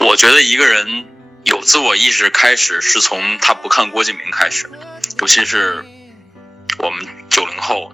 我觉得一个人有自我意识开始是从他不看郭敬明开始，尤其是我们九零后、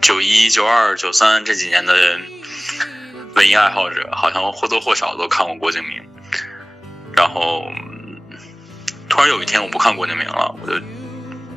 九一、九二、九三这几年的文艺爱好者，好像或多或少都看过郭敬明。然后突然有一天我不看郭敬明了，我就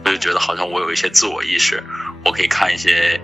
我就觉得好像我有一些自我意识，我可以看一些。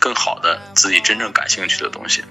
更好的自己真正感兴趣的东西，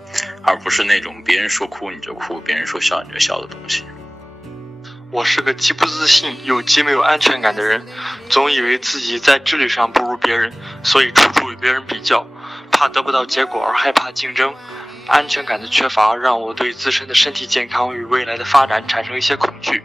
而不是那种别人说哭你就哭，别人说笑你就笑的东西。我是个极不自信又极没有安全感的人，总以为自己在智力上不如别人，所以处处与别人比较，怕得不到结果而害怕竞争。安全感的缺乏让我对自身的身体健康与未来的发展产生一些恐惧，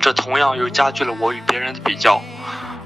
这同样又加剧了我与别人的比较。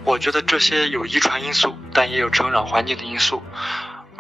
我觉得这些有遗传因素，但也有成长环境的因素。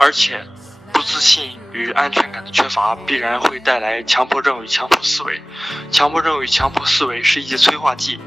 而且，不自信与安全感的缺乏必然会带来强迫症与强迫思维。强迫症与强迫思维是一剂催化剂，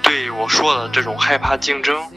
对我说的这种害怕竞争，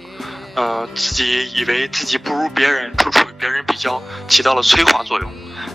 呃，自己以为自己不如别人，处处与别人比较，起到了催化作用。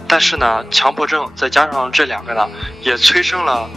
但是呢，强迫症再加上这两个呢，也催生了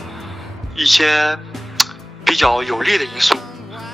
一些比较有利的因素，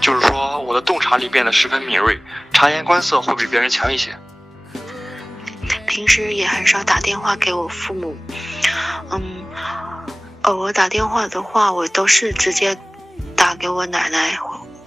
就是说我的洞察力变得十分敏锐，察言观色会比别人强一些。平时也很少打电话给我父母，嗯，偶尔打电话的话，我都是直接打给我奶奶。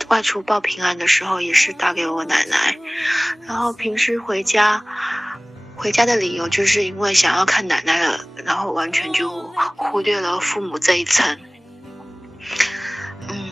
外出报平安的时候，也是打给我奶奶。然后平时回家，回家的理由就是因为想要看奶奶了，然后完全就忽略了父母这一层。嗯，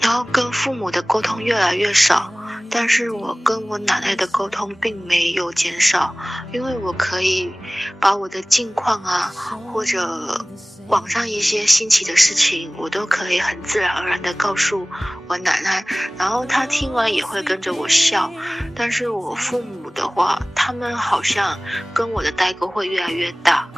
然后跟父母的沟通越来越少。但是我跟我奶奶的沟通并没有减少，因为我可以把我的近况啊，或者网上一些新奇的事情，我都可以很自然而然的告诉我奶奶，然后她听完也会跟着我笑。但是我父母的话，他们好像跟我的代沟会越来越大，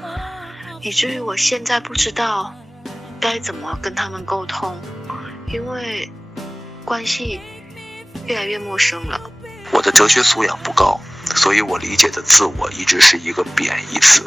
以至于我现在不知道该怎么跟他们沟通，因为关系。越来越陌生了。我的哲学素养不高，所以我理解的自我一直是一个贬义词。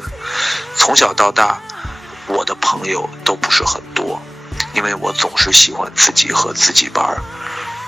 从小到大，我的朋友都不是很多，因为我总是喜欢自己和自己玩。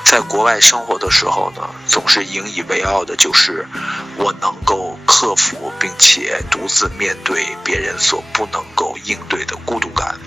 在国外生活的时候呢，总是引以为傲的就是我能够克服并且独自面对别人所不能够应对的孤独感。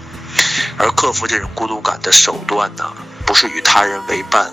而克服这种孤独感的手段呢？不是与他人为伴，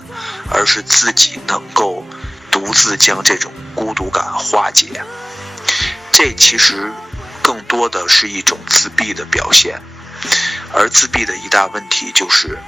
而是自己能够独自将这种孤独感化解。这其实更多的是一种自闭的表现，而自闭的一大问题就是，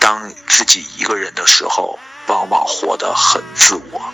当自己一个人的时候，往往活得很自我。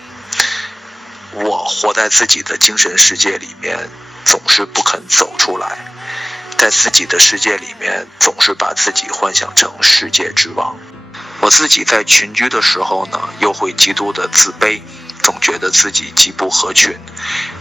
我活在自己的精神世界里面，总是不肯走出来。在自己的世界里面，总是把自己幻想成世界之王。我自己在群居的时候呢，又会极度的自卑，总觉得自己极不合群。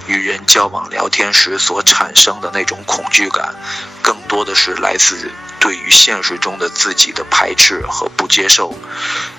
与人交往聊天时所产生的那种恐惧感，更多的是来自对于现实中的自己的排斥和不接受，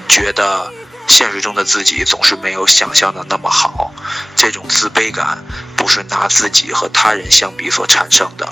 觉得现实中的自己总是没有想象的那么好。这种自卑感，不是拿自己和他人相比所产生的。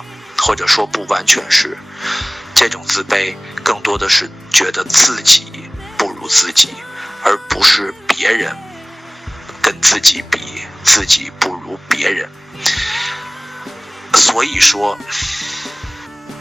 或者说不完全是这种自卑，更多的是觉得自己不如自己，而不是别人跟自己比，自己不如别人。所以说，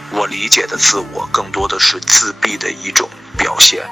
我理解的自我更多的是自闭的一种表现，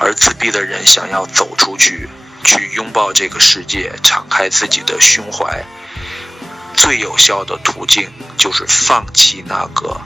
而自闭的人想要走出去，去拥抱这个世界，敞开自己的胸怀。最有效的途径就是放弃那个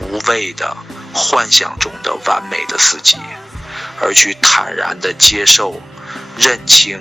无谓的幻想中的完美的自己，而去坦然的接受、认清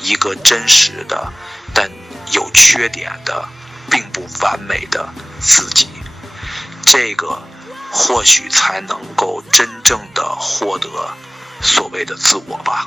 一个真实的但有缺点的、并不完美的自己。这个或许才能够真正的获得所谓的自我吧。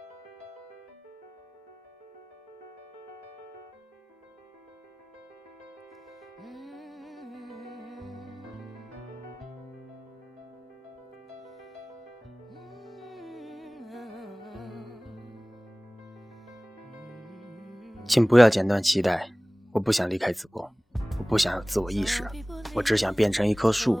请不要剪断脐带，我不想离开子宫，我不想有自我意识，我只想变成一棵树，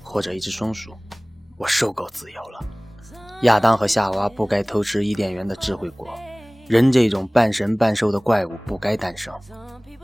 或者一只松鼠。我受够自由了。亚当和夏娃不该偷吃伊甸园的智慧果，人这种半神半兽的怪物不该诞生，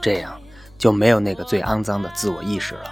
这样就没有那个最肮脏的自我意识了。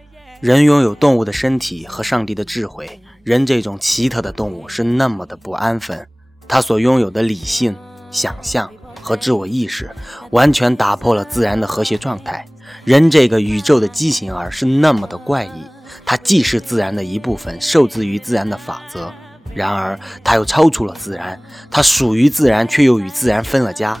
人拥有动物的身体和上帝的智慧，人这种奇特的动物是那么的不安分，他所拥有的理性、想象。和自我意识完全打破了自然的和谐状态。人这个宇宙的畸形儿是那么的怪异，它既是自然的一部分，受制于自然的法则，然而它又超出了自然。它属于自然，却又与自然分了家。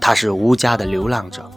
它是无家的流浪者。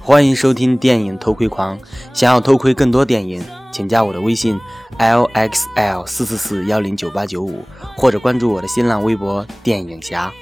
欢迎收听电影偷窥狂。想要偷窥更多电影，请加我的微信 l x l 四四四幺零九八九五，或者关注我的新浪微博电影侠。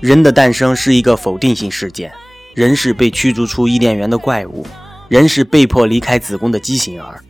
人的诞生是一个否定性事件，人是被驱逐出伊甸园的怪物，人是被迫离开子宫的畸形儿。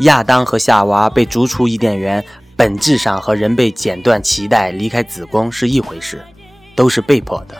亚当和夏娃被逐出伊甸园，本质上和人被剪断脐带离开子宫是一回事，都是被迫的，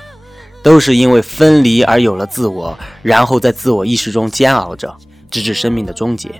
都是因为分离而有了自我，然后在自我意识中煎熬着，直至生命的终结。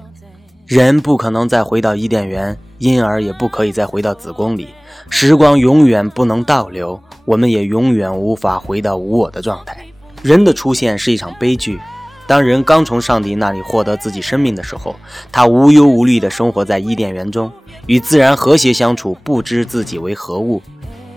人不可能再回到伊甸园，因而也不可以再回到子宫里，时光永远不能倒流。我们也永远无法回到无我的状态。人的出现是一场悲剧。当人刚从上帝那里获得自己生命的时候，他无忧无虑地生活在伊甸园中，与自然和谐相处，不知自己为何物。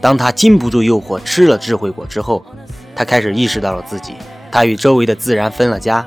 当他禁不住诱惑，吃了智慧果之后，他开始意识到了自己，他与周围的自然分了家。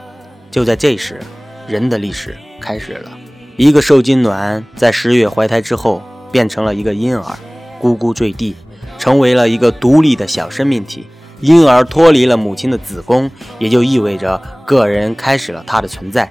就在这时，人的历史开始了。一个受精卵在十月怀胎之后，变成了一个婴儿，咕咕坠地。成为了一个独立的小生命体，婴儿脱离了母亲的子宫，也就意味着个人开始了他的存在。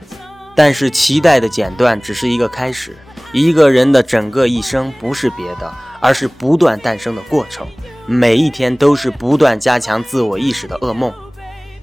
但是脐带的剪断只是一个开始，一个人的整个一生不是别的，而是不断诞生的过程。每一天都是不断加强自我意识的噩梦。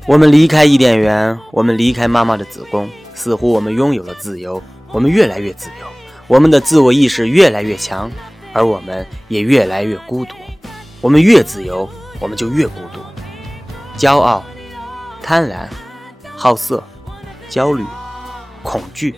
我们离开伊甸园，我们离开妈妈的子宫，似乎我们拥有了自由，我们越来越自由，我们的自我意识越来越强，而我们也越来越孤独。我们越自由，我们就越孤独。骄傲、贪婪、好色、焦虑、恐惧，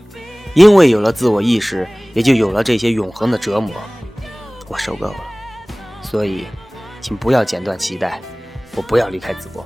因为有了自我意识，也就有了这些永恒的折磨。我受够了，所以，请不要剪断脐带，我不要离开子宫。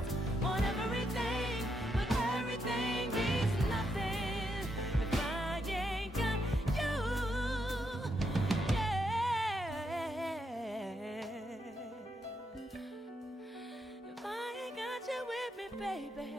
Baby.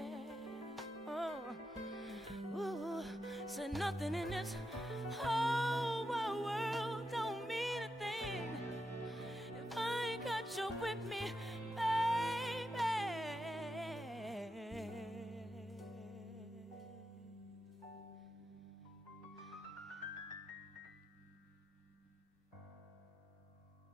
Uh, ooh, said nothing in this. Oh.